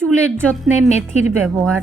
চুলের যত্নে মেথির ব্যবহার।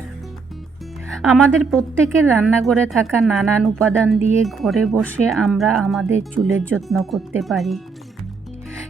আমাদের প্রত্যেকের রান্নাঘরে থাকা নানান উপাদান দিয়ে ঘরে বসে আমরা আমাদের চুলের যত্ন করতে পারি।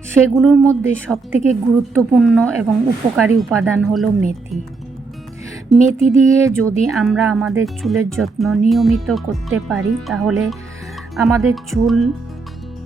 সেগুলোর মধ্যে সবথেকে গুরুত্বপূর্ণ এবং উপকারী উপাদান হলো মেথি। মেথি দিয়ে যদি আমরা আমাদের চুলের যত্ন নিয়মিত করতে পারি, তাহলে আমাদের চুল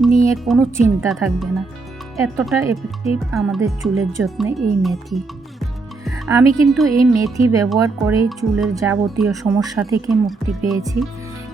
নিয়ে কোনো চিন্তা থাকবে না। এতটা এফেক্টিভ আমাদের চুলের যত্নে এই মেথি। আমি কিন্তু এই মেথি ব্যবহার করেই চুলের যাবতীয় সমস্যা থেকে মুক্তি পেয়েছি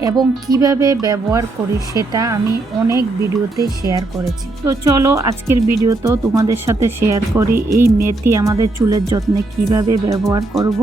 এবং কীভাবে ব্যবহার করি সেটা আমি অনেক ভিডিওতে শেয়ার করেছি। তো চলো আজকের ভিডিওতেও তোমাদের সাথে শেয়ার করি এই মেথি আমাদের চুলের যত্নে কীভাবে ব্যবহার করব।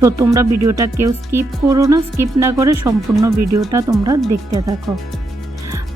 তো তোমরা ভিডিওটা কেউ স্কিপ করো না, স্কিপ না করে সম্পূর্ণ ভিডিওটা তোমরা দেখতে থাকো।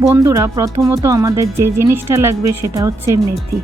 বন্ধুরা, প্রথমত আমাদের যে জিনিসটা লাগবে সেটা হচ্ছে মেথি।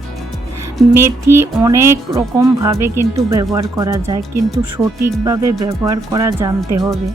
মেথি অনেক রকমভাবে কিন্তু ব্যবহার করা যায়, কিন্তু সঠিকভাবে ব্যবহার করা জানতে হবে।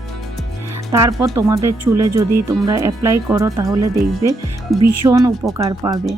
তারপর তোমাদের চুলে যদি তোমরা অ্যাপ্লাই করো, তাহলে দেখবে ভীষণ উপকার পাবে।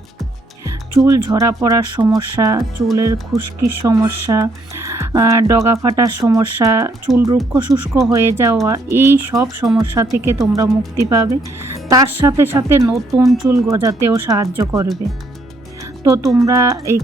চুল ঝরা পড়ার সমস্যা, চুলের খুশকির সমস্যা ডগা ফাটার সমস্যা, চুল রুক্ষ শুষ্ক হয়ে যাওয়া, এই সব সমস্যা থেকে তোমরা মুক্তি পাবে। তার সাথে সাথে নতুন চুল গজাতেও সাহায্য করবে। তো তোমরা এই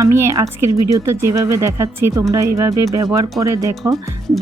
আমি আজকের ভিডিওতে যেভাবে দেখাচ্ছি, তোমরা এভাবে ব্যবহার করে দেখো,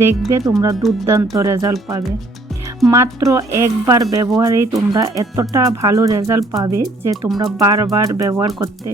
দেখবে তোমরা দুর্দান্ত রেজাল্ট পাবে। মাত্র একবার ব্যবহারেই তোমরা এতটা ভালো রেজাল্ট পাবে যে তোমরা বারবার ব্যবহার করতে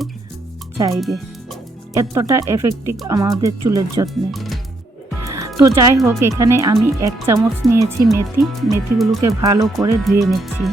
চাইবে। এতটা এফেক্টিভ আমাদের চুলের যত্নে। তো যাই হোক, এখানে আমি এক চামচ নিয়েছি মেথি। মেথিগুলোকে ভালো করে ধুয়ে নিচ্ছি।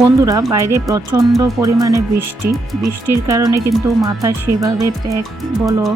বন্ধুরা, বাইরে প্রচণ্ড পরিমাণে বৃষ্টি। বৃষ্টির কারণে কিন্তু মাথায় সেভাবে প্যাক বলো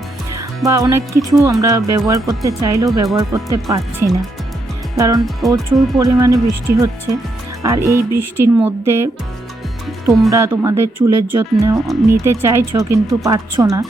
বা অনেক কিছু আমরা ব্যবহার করতে চাইলেও ব্যবহার করতে পারছি না। কারণ প্রচুর পরিমাণে বৃষ্টি হচ্ছে আর এই বৃষ্টির মধ্যে তোমরা তোমাদের চুলের যত্ন নিতে চাইছো কিন্তু পাচ্ছ না।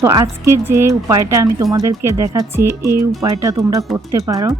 তো আজকে যে উপায়টা আমি তোমাদেরকে দেখাচ্ছি, এই উপায়টা তোমরা করতে পারো।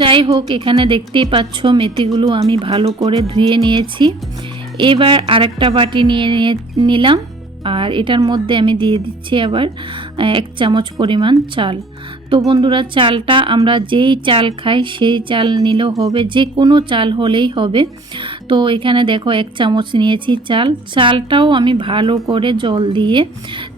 যাই হোক, এখানে দেখতেই পাচ্ছ মেথিগুলো আমি ভালো করে ধুয়ে নিয়েছি। এবার আরেকটা বাটি নিয়ে নিয়ে নিলাম, আর এটার মধ্যে আমি দিয়ে দিচ্ছি আবার এক চামচ পরিমাণ চাল। তো বন্ধুরা, চালটা আমরা যেই চাল খাই, সেই চাল নিলেও হবে, যে কোনো চাল হলেই হবে। তো এখানে দেখো, এক চামচ নিয়েছি চাল। চালটাও আমি ভালো করে জল দিয়ে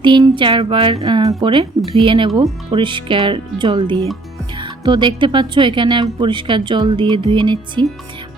তিন চারবার করে ধুয়ে নেব, পরিষ্কার জল দিয়ে। তো দেখতে পাচ্ছ, এখানে আমি পরিষ্কার জল দিয়ে ধুয়ে নিচ্ছি।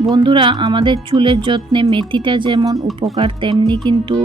বন্ধুরা, আমাদের চুলের যত্নে মেথিটা যেমন উপকার, তেমনি কিন্তু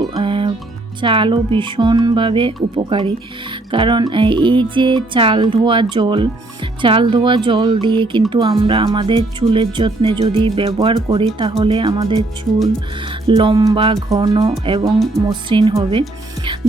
চালও ভীষণভাবে উপকারী। কারণ এই যে চাল ধোয়া জল, চাল ধোয়া জল দিয়ে কিন্তু আমরা আমাদের চুলের যত্নে যদি ব্যবহার করি, তাহলে আমাদের চুল লম্বা, ঘন এবং মসৃণ হবে,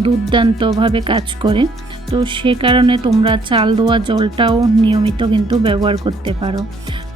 দুর্দান্তভাবে কাজ করে। তো সে কারণে তোমরা চাল দোয়া জলটাও নিয়মিত কিন্তু ব্যবহার করতে পারো।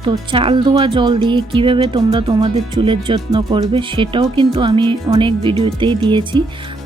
তো চাল দোয়া জল দিয়ে কীভাবে তোমরা তোমাদের চুলের যত্ন করবে সেটাও কিন্তু আমি অনেক ভিডিওতেই দিয়েছি।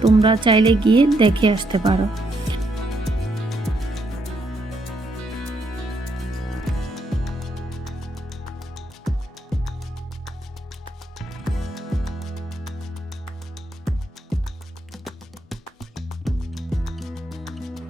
তোমরা চাইলে গিয়ে দেখে আসতে পারো।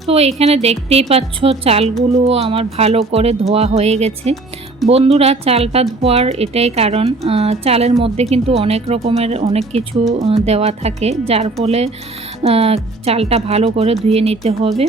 তো এখানে দেখতেই পাচ্ছ চালগুলো আমার ভালো করে ধোয়া হয়ে গেছে। বন্ধুরা, চালটা ধোয়ার এটাই কারণ চালের মধ্যে কিন্তু অনেক রকমের অনেক কিছু দেওয়া থাকে, যার ফলে চালটা ভালো করে ধুয়ে নিতে হবে।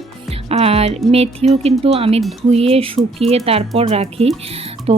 আর মেথিও কিন্তু আমি ধুয়ে, শুকিয়ে তারপর রাখি। তো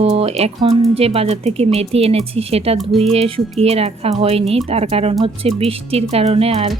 এখন যে বাজার থেকে মেথি এনেছি, সেটা ধুয়ে, শুকিয়ে রাখা হয়নি। তার কারণ হচ্ছে বৃষ্টির কারণে আর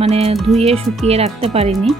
মানে ধুয়ে, শুকিয়ে রাখতে পারিনি।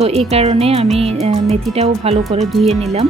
তো এই কারণে আমি মেথিটাও ভালো করে ধুয়ে নিলাম।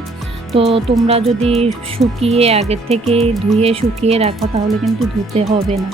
তো তোমরা যদি শুকিয়ে আগের থেকে ধুয়ে শুকিয়ে রাখো, তাহলে কিন্তু ধুতে হবে না।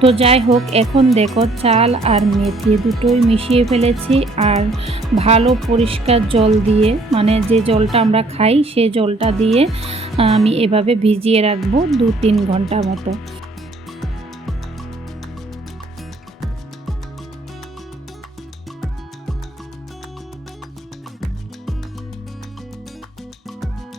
তো যাই হোক, এখন দেখো চাল আর মেথি দুটোই মিশিয়ে ফেলেছি আর ভালো পরিষ্কার জল দিয়ে মানে যে জলটা আমরা খাই, সে জলটা দিয়ে আমি এভাবে ভিজিয়ে রাখব দু তিন ঘণ্টা মতো।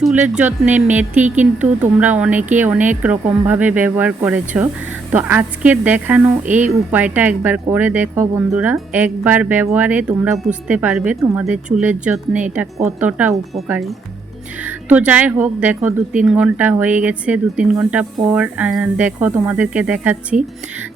চুলের যত্নে মেথি কিন্তু তোমরা অনেকে অনেক রকমভাবে ব্যবহার করেছ। তো আজকে দেখানো এই উপায়টা একবার করে দেখো বন্ধুরা। একবার ব্যবহারে তোমরা বুঝতে পারবে তোমাদের চুলের যত্নে এটা কতটা উপকারী। তো যাই হোক, দেখো দু তিন ঘণ্টা হয়ে গেছে। দু তিন ঘণ্টা পর দেখো তোমাদেরকে দেখাচ্ছি।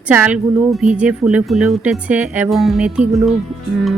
চালগুলো ভিজে ফুলে ফুলে উঠেছে এবং মেথিগুলো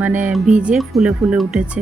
মানে ভিজে ফুলে ফুলে উঠেছে।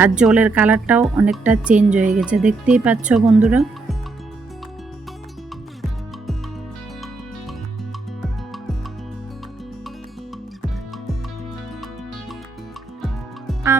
আর জলের কালারটাও অনেকটা চেঞ্জ হয়ে গেছে। দেখতেই পাচ্ছ বন্ধুরা?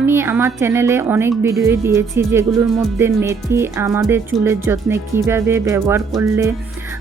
আমি আমার চ্যানেলে অনেক ভিডিও দিয়েছি যেগুলোর মধ্যে মেথি আমাদের চুলের যত্নে কীভাবে ব্যবহার করলে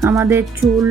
আমাদের চুল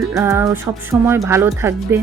সব সময় ভালো থাকবে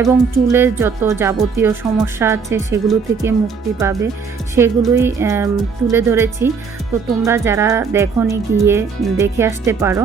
এবং চুলের যত যাবতীয় সমস্যা আছে সেগুলো থেকে মুক্তি পাবে, সেগুলোই তুলে ধরেছি। তো তোমরা যারা দেখনি গিয়ে দেখে আসতে পারো।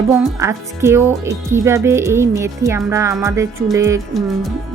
এবং আজকেও কীভাবে এই মেথি আমরা আমাদের চুলে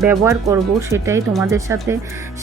ব্যবহার করব সেটাই তোমাদের সাথে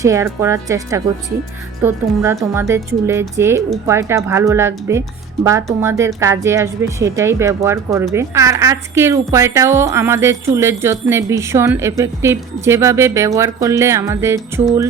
শেয়ার করার চেষ্টা করছি। তো তোমরা তোমাদের চুলে যে উপায়টা ভালো লাগবে বা তোমাদের কাজে আসবে সেটাই ব্যবহার করবে। আর আজকের উপায়টাও আমাদের চুলের যত্নে ভীষণ এফেক্টিভ যেভাবে ব্যবহার করলে আমাদের চুল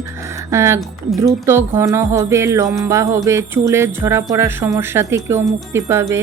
দ্রুত ঘন হবে, লম্বা হবে চুলের ঝরা পড়ার সমস্যা থেকেও মুক্তি পাবে।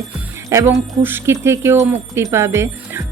এবং খুশকি থেকেও মুক্তি পাবে।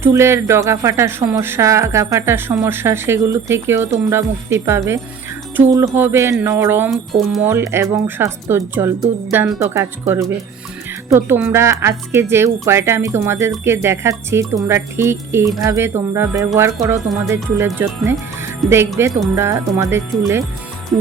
চুলের ডগা ফাটার সমস্যা আগা ফাটার সমস্যা, সেগুলো থেকেও তোমরা মুক্তি পাবে। চুল হবে নরম, কোমল এবং স্বাস্থ্যোজ্জ্বল, দুর্দান্ত কাজ করবে। তো তোমরা আজকে যে উপায়টা আমি তোমাদেরকে দেখাচ্ছি, তোমরা ঠিক এইভাবে তোমরা ব্যবহার করো তোমাদের চুলের যত্নে। দেখবে তোমরা তোমাদের চুলের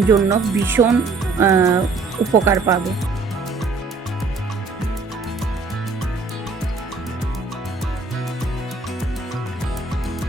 জন্য ভীষণ উপকার পাবে।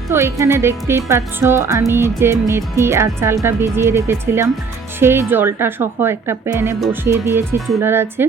তো এখানে দেখতেই পাচ্ছ আমি যে মেথি আর চালটা ভিজিয়ে রেখেছিলাম, সেই জলটা সহ একটা প্যানে বসিয়ে দিয়েছি চুলার আছে।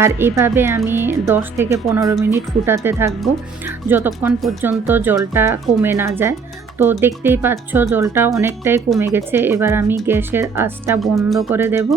আর এভাবে আমি 10 থেকে পনেরো মিনিট ফুটাতে থাকব, যতক্ষণ পর্যন্ত জলটা কমে না যায়। তো দেখতেই পাচ্ছ জলটা অনেকটাই কমে গেছে, এবার আমি গ্যাসের আঁচটা বন্ধ করে দেব।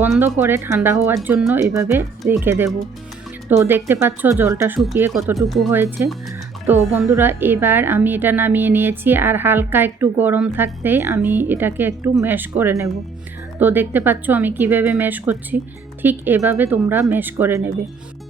বন্ধ করে ঠান্ডা হওয়ার জন্য এভাবে রেখে দেব। তো দেখতে পাচ্ছ জলটা শুকিয়ে কতটুকু হয়েছে। তো বন্ধুরা, এবার আমি এটা নামিয়ে নিয়েছি আর হালকা একটু গরম থাকতেই আমি এটাকে একটু ম্যাশ করে নেব। তো দেখতে পাচ্ছ আমি কীভাবে ম্যাশ করছি, ঠিক এভাবে তোমরা ম্যাশ করে নেবে।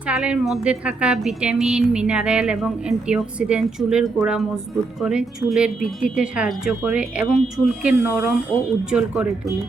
চালের মধ্যে থাকা ভিটামিন, মিনারেল এবং অ্যান্টিঅক্সিডেন্ট চুলের গোড়া মজবুত করে, চুলের বৃদ্ধিতে সাহায্য করে এবং চুলকে নরম ও উজ্জ্বল করে তোলে।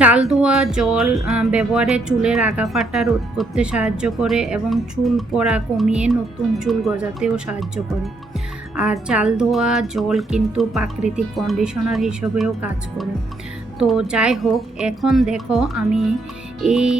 চাল ধোয়া, জল ব্যবহারে চুলের আগা ফাটা রোধ করতে সাহায্য করে এবং চুল পড়া কমিয়ে নতুন চুল গজাতেও সাহায্য করে। আর চাল ধোয়া, জল কিন্তু প্রাকৃতিক কন্ডিশনার হিসেবেও কাজ করে। তো যাই হোক, এখন দেখো আমি এই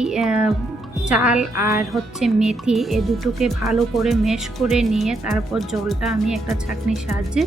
চাল আর হচ্ছে মেথি এ দুটোকে ভালো করে মেশ করে নিয়ে তারপর জলটা আমি একটা ছাঁকনির সাহায্যে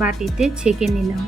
বাটিতে ছেঁকে নিলাম।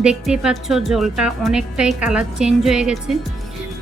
দেখতেই পাচ্ছ, জলটা অনেকটাই কালার চেঞ্জ হয়ে গেছে।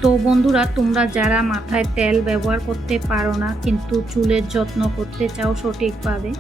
তো বন্ধুরা, তোমরা যারা মাথায় তেল ব্যবহার করতে পারো না, কিন্তু চুলের যত্ন করতে চাও সঠিকভাবে,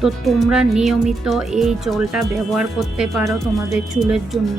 তো তোমরা নিয়মিত এই জলটা ব্যবহার করতে পারো তোমাদের চুলের জন্য।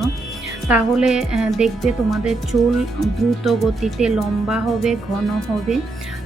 তাহলে দেখবে তোমাদের চুল দ্রুত গতিতে লম্বা হবে, ঘন হবে,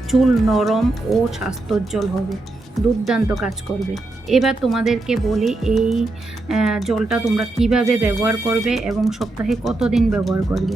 চুল নরম ও স্বাস্থ্যোজ্জ্বল হবে। দুর্দান্ত কাজ করবে। এবার তোমাদেরকে বলি এই জলটা তোমরা কীভাবে ব্যবহার করবে এবং সপ্তাহে কতদিন ব্যবহার করবে।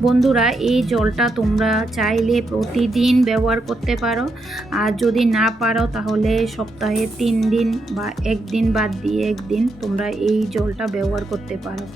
বন্ধুরা, এই জলটা তোমরা চাইলে প্রতিদিন ব্যবহার করতে পারো। আর যদি না পারো, তাহলে সপ্তাহে তিন দিন বা একদিন বাদ দিয়ে একদিন তোমরা এই জলটা ব্যবহার করতে পারো।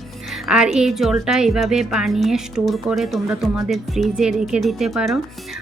আর এই জলটা এভাবে বানিয়ে স্টোর করে তোমরা তোমাদের ফ্রিজে রেখে দিতে পারো।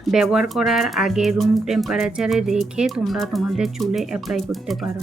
ব্যবহার করার আগে রুম টেম্পারেচারে রেখে তোমরা তোমাদের চুলে অ্যাপ্লাই করতে পারো।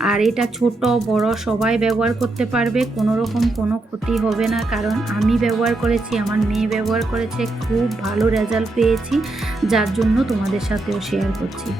আর এটা ছোট, বড় সবাই ব্যবহার করতে পারবে, কোনো রকম কোনো ক্ষতি হবে না। কারণ আমি ব্যবহার করেছি, আমার মেয়ে ব্যবহার করেছে, খুব ভালো রেজাল্ট পেয়েছি, যার জন্য তোমাদের সাথেও শেয়ার করছি।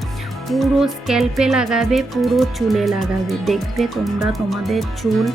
পুরো স্ক্যাল্পে লাগাবে, পুরো চুলে লাগাবে। দেখবে তোমরা তোমাদের চুল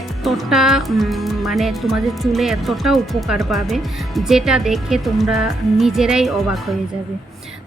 এতটা মানে তোমাদের চুলে এতটা উপকার পাবে, যেটা দেখে তোমরা নিজেরাই অবাক হয়ে যাবে।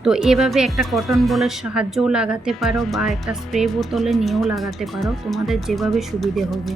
তো এভাবে একটা কটন বলের সাহায্যও লাগাতে পারো বা একটা স্প্রে বোতলে নিয়েও লাগাতে পারো, তোমাদের যেভাবে সুবিধে হবে।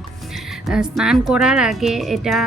স্নান করার আগে এটা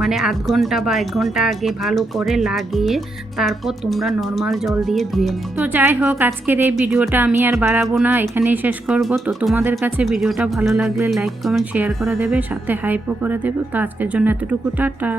মানে আধ ঘণ্টা বা এক ঘণ্টা আগে ভালো করে লাগিয়ে তারপর তোমরা নর্মাল জল দিয়ে ধুয়ে নেবে তো যাই হোক, আজকের এই ভিডিওটা আমি আর বাড়াবো না, এখানেই শেষ করব। তো তোমাদের কাছে ভিডিওটা ভালো লাগলে লাইক কমেন্ট শেয়ার করে দেবে সাথে হাইপও করে দেবে। তো আজকের জন্য এতটুকু টাটা।